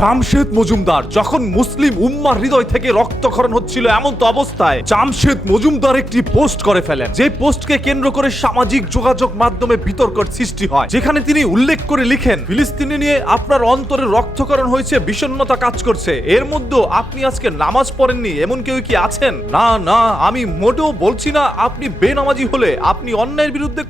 জামশেদ মজুমদার, যখন মুসলিম উম্মার হৃদয় থেকে রক্তক্ষরণ হচ্ছিল এমন তো অবস্থায়, জামশেদ মজুমদার একটি পোস্ট করে ফেলেন। যে পোস্টকে কেন্দ্র করে সামাজিক যোগাযোগ মাধ্যমে বিতর্কের সৃষ্টি হয়, যেখানে তিনি উল্লেখ করে লিখেন, ফিলিস্তিনি নিয়ে আপনার অন্তরে রক্তকরণ হয়েছে, বিষণ্ণতা কাজ করছে, এর মধ্যেও আপনি আজকে নামাজ পড়েননি, এমন কেউ কি আছেন? না না, আমি মোটেও বলছি না, আপনি বেনামাজি হলে আপনি অন্যায়ের বিরুদ্ধে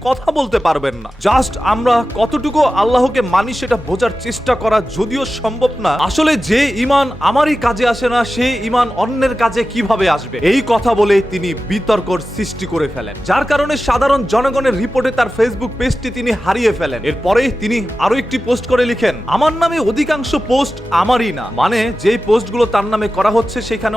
কথা বলতে পারবেন না। জাস্ট আমরা কতটুকু আল্লাহকে মানি সেটা বোঝার চেষ্টা করা যদিও সম্ভব না আসলে যে ইমান আমারই কাজে আসে না, সে ইমান অন্যের কাজে কীভাবে আসবে? এই কথা বলে তিনি বিতর্কর সৃষ্টি করে ফেলেন। যার কারণে সাধারণ জনগণের রিপোর্টে তার ফেসবুক পেজটি তিনি হারিয়ে ফেলেন। এরপরে তিনি আরও একটি পোস্ট করে লিখেন, আমার নামে অধিকাংশ পোস্ট আমারই না। মানে যেই পোস্টগুলো তার নামে করা হচ্ছে, সেখানে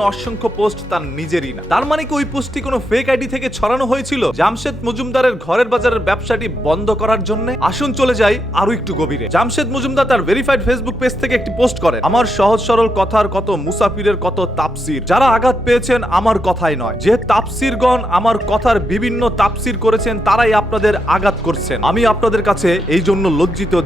অসংখ্য পোস্ট তার নিজেরই না। তার মানে কি ওই পোস্টটি কোনো ফেক আইডি থেকে ছড়ানো হয়েছিল? জামশেদ মজুমদারের ঘরের বাজারের ব্যবসাটি বন্ধ করার জন্য? আসুন চলে যাই আরও একটু গভীরে। জামশেদ মজুমদার তার ভেরিফাইড ফেসবুক পেজ থেকে একটি পোস্ট করেন। আমার সহজ সরল কথার কত মুসাফিরের কত তাপসির যারা আঘাত পেয়েছেন, আমার কথাই নয়। যে তাপসিরগণ আমার কথার বিভিন্ন তাপসির করেছেন, তারাই আপনাদের আঘাত করছেন। আমি আপনাদের কাছে এই জন্য লজ্জিত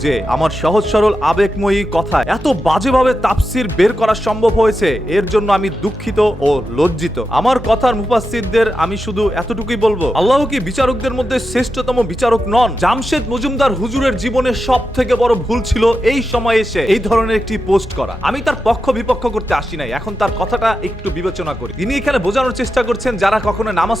যে, আমার সহজ সরল, আবেগময়ী কথা এত বাজেভাবে তাপসির বের করা সম্ভব হয়েছে, এর জন্য আমি দুঃখিত ও লজ্জিত। আমার কথার মুফাসসিরদের আমি শুধু এতটুকুই বলব, আল্লাহ কি বিচারকদের মধ্যে শ্রেষ্ঠতম বিচারক নন? জামশেদ মজুমদার হুজুরের জীবনে সব থেকে বড় ভুল ছিল, এই সময় এসে এই ধরনের একটি পোস্ট করা। আমি তার পক্ষ বিপক্ষ করতে আসি নাই। এখন তার কথাটা একটু বিবেচনা করি। তিনি এখানে বোঝানোর চেষ্টা করছেন, যারা কখনো নামাজ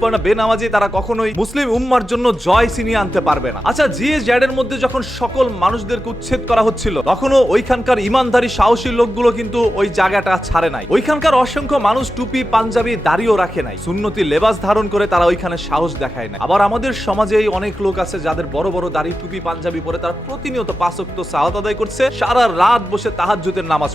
পড়ে না, বেনামাজি, তারা কখনোই মুসলিম উম্মার জন্য জয় ছিনিয়ে আনতে পারবে না। আচ্ছা জিএস জ্যাডের মধ্যে যখন সকল মানুষদেরকে উচ্ছেদ করা হচ্ছিল, তখনও ওইখানকার ইমানদারি, সাহসী লোকগুলো কিন্তু ওই জায়গাটা ছাড়ে নাই। ওইখানকার অসংখ্য মানুষ টুপি, পাঞ্জাবি দাড়িও রাখে নাই। সুন্নতি লেবাস ধারণ করে তারা ওইখানে সাহস দেখায় না আবার আমাদের সমাজেই অনেক লোক আছে, যাদের বড় বড় দাড়ি, টুপি, পাঞ্জাবি পরে তারা প্রতিনিয়ত পাঁচক্ত সালাত আদায় করছে। সারা রাত বসে তাহাজ্জুদের নামাজ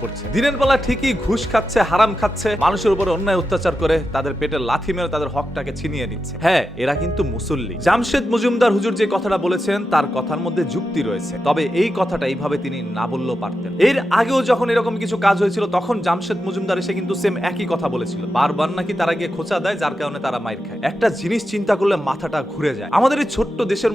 পড়ছে। দিনের বেলা ঠিকই ঘুষ খাচ্ছে, হারাম খাচ্ছে, মানুষের উপরে অন্যায় অত্যাচার করে তাদের পেটে লাথি মেরে তাদের হকটাকে ছিনিয়ে নিচ্ছে। হ্যাঁ এরা কিন্তু মুসল্লি। জামশেদ মজুমদার হুজুর যে কথাটা বলেছেন, তার কথার মধ্যে যুক্তি রয়েছে। তবে এই কথাটা এইভাবে তিনি না বললেও পারতেন। এর আগেও যখন এরকম কিছু কাজ হয়েছিল, তখন জামশেদ মজুমদার এসে কিন্তু সেম একই কথা বলেছিল। বারবার নাকি তারা গিয়ে খোঁচা দেয়, যার কারণে তারা মাইর খায়। একটা জিনিস চিন্তা করলে মাথাটা ঘুরে যায়। আমাদের এই ছোট্ট দেশের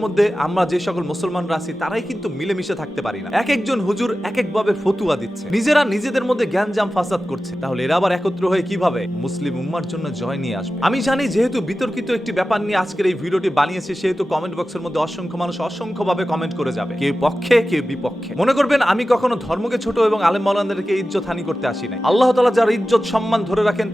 মধ্যে আমরা যে সকল মুসলমানরা আছি, তারাই কিন্তু মিলেমিশে থাকতে পারি না। এক একজন হুজুর এক একভাবে ফতুয়া দিচ্ছে। নিজেরা নিজেদের মধ্যে জ্ঞানজাম ফাসাদ করছে। তাহলে এরা আবার একত্র হয়ে কীভাবে? মুসলিম উম্মার জন্য জয় নিয়ে আসবে। আমি জানি যেহেতু বিতর্কিত একটি ব্যাপার নিয়ে আজকের এই ভিডিওটি বানিয়েছি, সেহেতু কমেন্ট বক্সের মধ্যে অসংখ্য মানুষ অসংখ্য ভাবে কমেন্ট করে যাবে। কেউ পক্ষে, কেউ বিপক্ষে। মনে করবেন, আমি কখনো ধর্মকে ছোট এবং আলেম মাওলানাদেরকে ইজ্জত হানি করতে আসি নাই। আল্লাহ তাআলা যার ইজ্জত সম্মান ধরে রাখেন,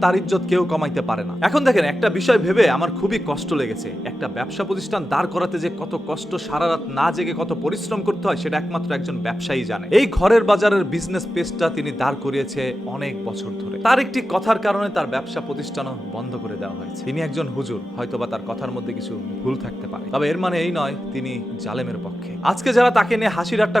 তার ইজ্জত কেউ কমাইতে পারে না। এখন দেখেন, একটা বিষয় ভেবে আমার খুবই কষ্ট লেগেছে। একটা ব্যবসা প্রতিষ্ঠান দাঁড় করাতে যে কত কষ্ট সারা রাত না জেগে কত পরিশ্রম করতে হয়, সেটা একমাত্র একজন ব্যবসায়ী জানে। এই ঘরের বাজারের বিজনেস পেজটা তিনি দাঁড় করিয়েছে অনেক বছর ধরে। তার একটি কথার কারণে তার ব্যবসা প্রতিষ্ঠানও বন্ধ করে দেওয়া হয়েছে। তিনি একজন হুজুর, হয়তোবা তার কথার মধ্যে কিছু ভুল থাকতে পারে। তবে এর মানে এই নয়, তিনি জালেমের পক্ষে। আজকে যারা তাকে নিয়ে হাসি ঠাট্টা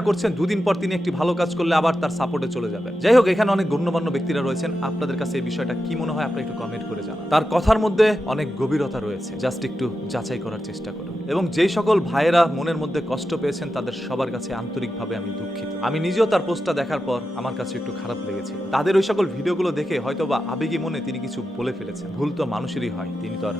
করছেন, দুদিন পর তিনি একটি ভালো কাজ করলে আবার তার সাপোর্টে চলে যাবেন। যাই হোক, এখানে অনেক গণ্যমান্য ব্যক্তিরা রয়েছেন। আপনাদের কাছে এই বিষয়টা কি মনে হয় আপনি একটু কমেন্ট করে জানান। তার কথার মধ্যে অনেক গভীরতা রয়েছে। জাস্ট একটু যাচাই করার চেষ্টা করুন। এবং যেই সকল ভাইয়েরা মনের মধ্যে কষ্ট পেয়েছেন, তাদের সবার কাছে আন্তরিকভাবে আমি দুঃখিত। আমি নিজেও তার পোস্টটা দেখার পর আমার কাছে একটু খারাপ লেগেছে। তাদের ওই সকল ভিডিওগুলো দেখে হয়তো বা আবেগী মনে তিনি কিছু বলে ফেলেছেন। ভুল তো মানুষেরই হয়, তিনি তো আর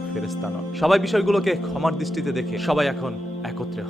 ফেরেস্তা নন। সবাই বিষয়গুলোকে ক্ষমার দৃষ্টিতে দেখে সবাই এখন একত্রে হন।